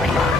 Like that.